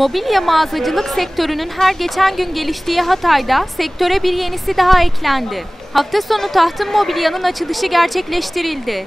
Mobilya mağazacılık sektörünün her geçen gün geliştiği Hatay'da sektöre bir yenisi daha eklendi. Hafta sonu Tahtın Mobilya'nın açılışı gerçekleştirildi.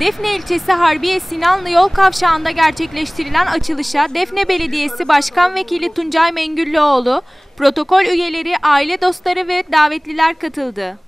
Defne ilçesi Harbiye Sinanlı yol kavşağında gerçekleştirilen açılışa Defne Belediyesi Başkan Vekili Tuncay Mengüllüoğlu, protokol üyeleri, aile dostları ve davetliler katıldı.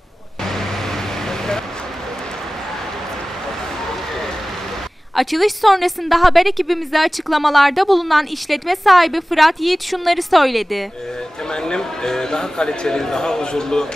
Açılış sonrasında haber ekibimize açıklamalarda bulunan işletme sahibi Fırat Yiğit şunları söyledi. E, temennim e, daha kaliteli, daha huzurlu,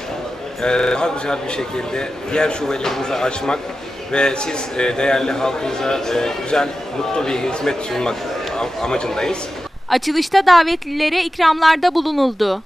e, daha güzel bir şekilde diğer şubelerimizi açmak ve siz e, değerli halkımıza e, güzel, mutlu bir hizmet sunmak am- amacındayız. Açılışta davetlilere ikramlarda bulunuldu.